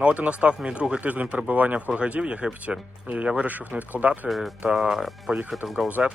Ну от і настав мій другий тиждень перебування в Хургаді в Єгипті, і я вирішив не відкладати та поїхати в Гаузет.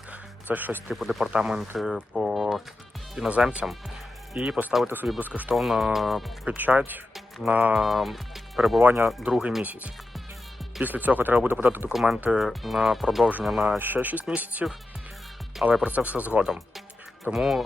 Це щось типу департамент е, по іноземцям, і поставити собі безкоштовно печать на перебування другий місяць. Після цього треба буде подати документи на продовження на ще 6 місяців, але про це все згодом. Тому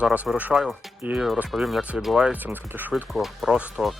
зараз вирушаю і розповім, як це відбувається, наскільки швидко, просто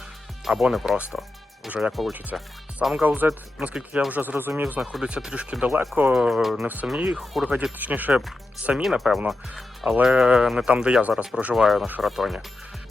або не просто, вже як вийде. Сам Гаузет, наскільки я вже зрозумів, знаходиться трішки далеко, не в самій Хургаді, точніше, самі, напевно, але не там, де я зараз проживаю на Шаратоні.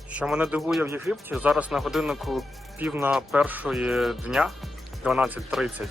Що мене дивує в Єгипті, зараз на годиннику пів на першої дня, 12.30,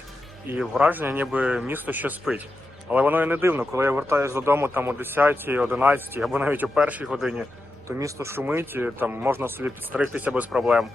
і враження, ніби місто ще спить. Але воно і не дивно, коли я вертаюсь додому там о 10, 11 або навіть о першій годині, то місто шумить, там можна собі підстригтися без проблем.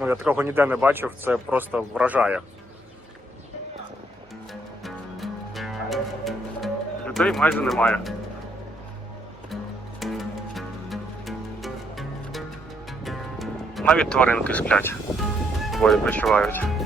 Ну я такого ніде не бачив, це просто вражає. Людей майже немає. Навіть тваринки сплять, двоє почувають.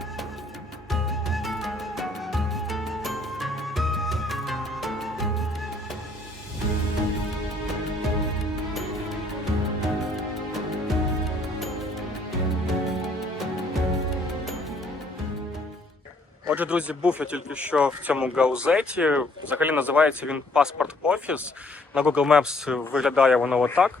Отже, друзі, був я тільки що в цьому гаузеті. Взагалі називається він Паспорт Офіс. На Google Maps виглядає воно отак.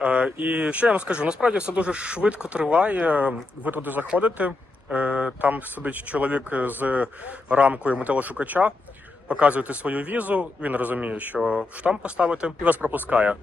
Е, І що я вам скажу? Насправді все дуже швидко триває. Ви туди заходите. е, Там сидить чоловік з рамкою металошукача, показуєте свою візу. Він розуміє, що штамп поставити, і вас пропускає.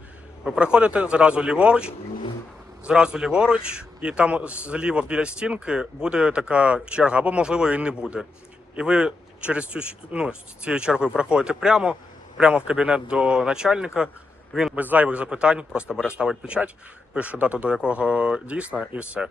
Ви проходите зразу ліворуч, зразу ліворуч, і там зліво біля стінки буде така черга, або можливо і не буде. І ви через цю ну, цією чергою проходите прямо, прямо в кабінет до начальника. Він без зайвих запитань просто бере ставить печать, пише дату, до якого дійсно, і все.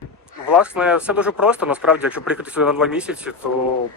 Власне, все дуже просто. Насправді, якщо приїхати сюди на два місяці, то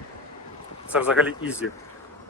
це взагалі ізі.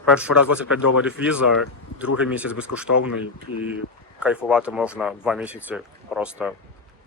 Перший раз 25 доларів віза, другий місяць безкоштовний і кайфувати можна два місяці просто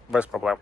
без проблем.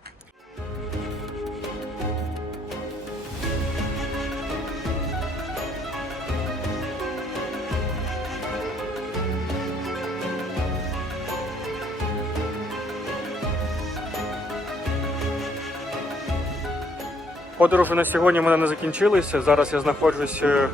Подорожі на сьогодні в мене не закінчилися. Зараз я знаходжуся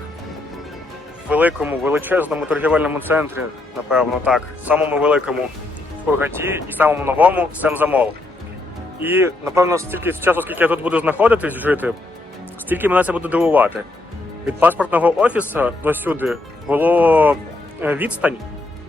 в великому, величезному торгівельному центрі, напевно, так, самому великому в Хургаті і самому новому Сензамол. І напевно, стільки часу, скільки я тут буду знаходитись жити, стільки мене це буде дивувати. Від паспортного офісу до сюди було е, відстань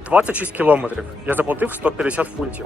26 кілометрів. Я заплатив 150 фунтів.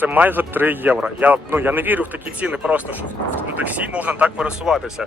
Це майже 3 євро. Я, ну, я не вірю в такі ціни, просто що в таксі можна так пересуватися.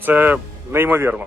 Це неймовірно.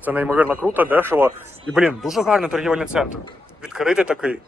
Це неймовірно круто, дешево. І, блін, дуже гарний торгівельний центр. Відкритий такий.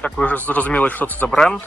Так, ви вже зрозуміли, що це за бренд.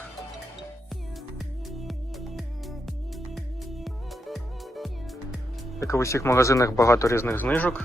Як і в усіх магазинах багато різних знижок.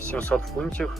700 фунтів.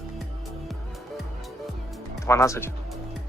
12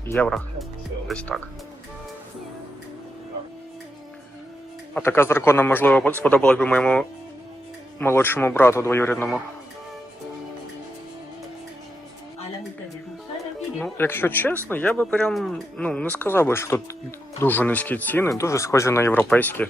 євро. Десь так. А така з драконом, можливо, сподобалась би моєму молодшому брату двоюрідному. Якщо чесно, я би прям ну, не сказав би, що тут дуже низькі ціни, дуже схожі на європейські.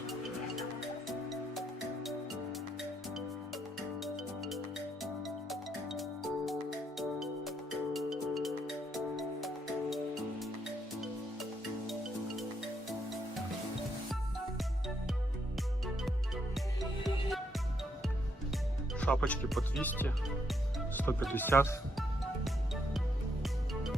Шапочки по 200, 150.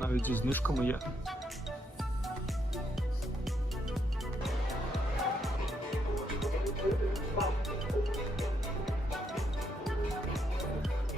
Навіть зі знижками є.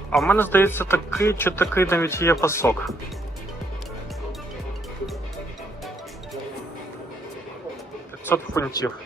А в мене здається такий чи такий навіть є пасок. 500 фунтів.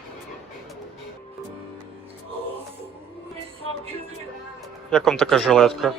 Як вам така жилетка?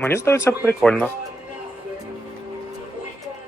Мені здається, прикольно.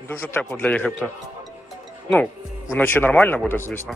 Дуже тепло для Єгипту. Ну, вночі нормально буде, звісно.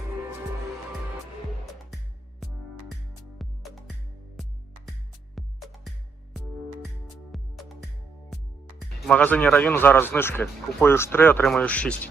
В магазині Равін зараз знижки. Купуєш 3, отримуєш 6.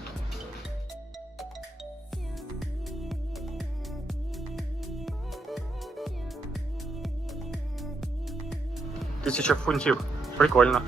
Тисяча фунтів. Прикольно.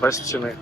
Без ціни.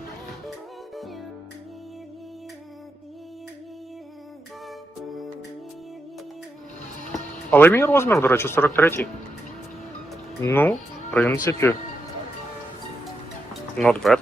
Але мій розмір, до речі, 43. Ну, в принципі. Not bad.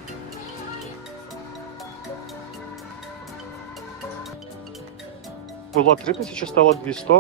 Було 3000, стало 200.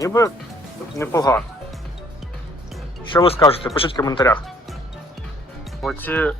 Ніби непогано. Що ви скажете? Пишіть в коментарях. Оці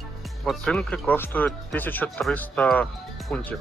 оцінки коштують 1300 фунтів.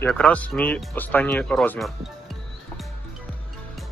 Якраз мій останній розмір.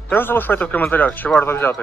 Теж залишайте в коментарях, чи варто взяти.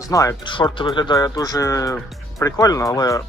Знаю, під шорти виглядає дуже прикольно, але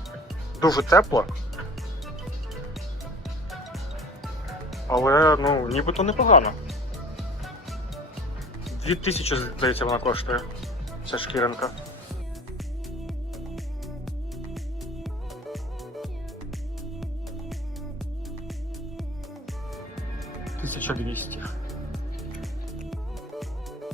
дуже тепло. Але, ну, нібито непогано. 2000, здається, вона коштує. Ця шкіренка. Тисяча двісті.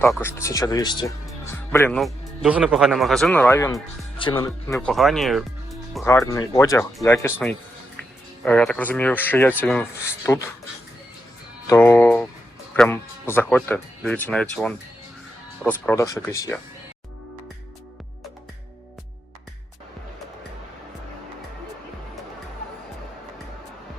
Також 1200. Блін, ну дуже непоганий магазин, Райвін. Ціни непогані, гарний одяг, якісний. Е, Я так розумію, шиється він тут. То прям заходьте, дивіться, навіть вон розпродаж якийсь є.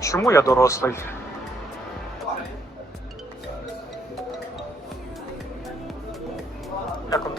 Чому я дорослий?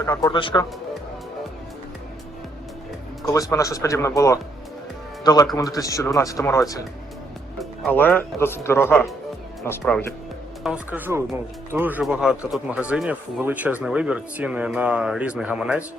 Така курточка? Колись в мене щось подібне було в далекому 2012 році. Але досить дорога, насправді. Я вам скажу, ну дуже багато тут магазинів, величезний вибір, ціни на різний гаманець.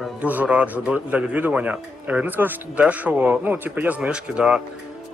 Е, Дуже раджу для відвідування. Е, Не скажу, що дешево, ну, типу, є знижки, да,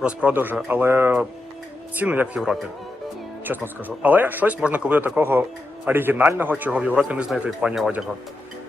розпродажі, але ціни як в Європі, чесно скажу. Але щось можна купити такого оригінального, чого в Європі не знайти в плані одягу.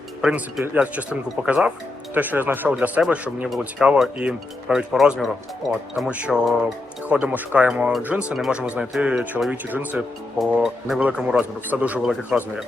В принципі, я частинку показав, те, що я знайшов для себе, щоб мені було цікаво і навіть по розміру. От тому що ходимо, шукаємо джинси, не можемо знайти чоловічі джинси по невеликому розміру. Все дуже великих розмірів.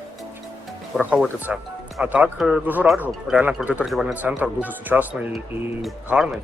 Враховуйте це. А так е, дуже раджу. Реально крутий торгівельний центр, дуже сучасний і гарний.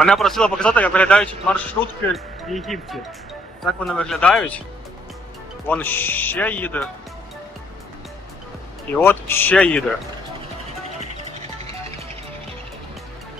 Мене просили показати, як виглядають маршрутки в Єгипті. Так вони виглядають. Вон ще їде. І от ще їде.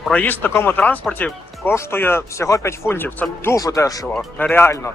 Проїзд в такому транспорті коштує всього 5 фунтів. Це дуже дешево, нереально.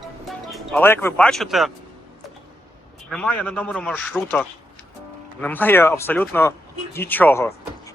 Але як ви бачите, немає ні номеру маршрута, немає абсолютно нічого.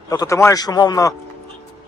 Тобто ти маєш умовно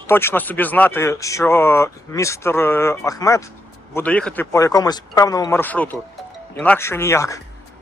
точно собі знати, що містер е, Ахмед буде їхати по якомусь певному маршруту. Інакше ніяк.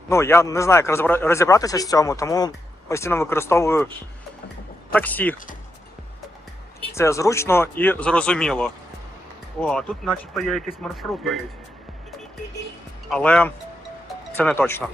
Ну, я не знаю, як розібратися з цьому, тому постійно використовую таксі. Це зручно і зрозуміло. О, а тут начебто є якийсь маршрут навіть. Але це не точно.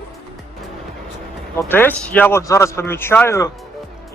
Ну, десь я от зараз помічаю,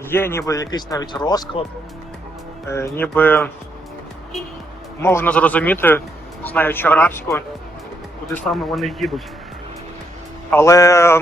є ніби якийсь навіть розклад, ніби можна зрозуміти, знаючи арабську, куди саме вони їдуть. Але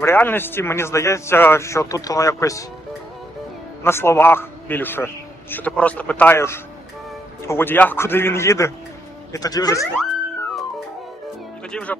в реальності мені здається, що тут воно якось на словах більше. Що ти просто питаєш, по водіях, куди він їде. І тоді вже і тоді вже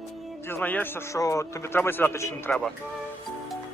дізнаєшся, що тобі треба сідати чи не треба.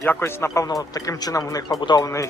Якось, напевно, таким чином у них побудований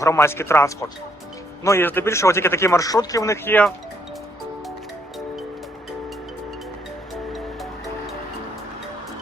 громадський транспорт. Ну і здебільшого тільки такі маршрутки в них є.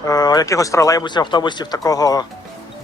Е, якихось тролейбусів, автобусів такого,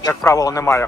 як правило, немає.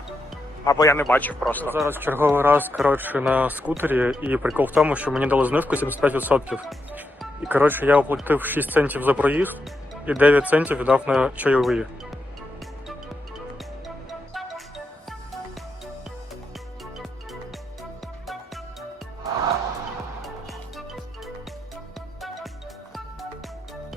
Або я не бачив просто. Зараз черговий раз коротше, на скутері, і прикол в тому, що мені дали знижку 75%. І коротше, я оплатив 6 центів за проїзд і 9 центів віддав на чайові.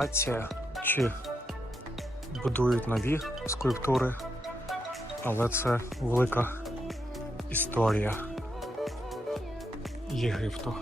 Реставрація чи будують нові скульптури, але це велика історія Єгипту.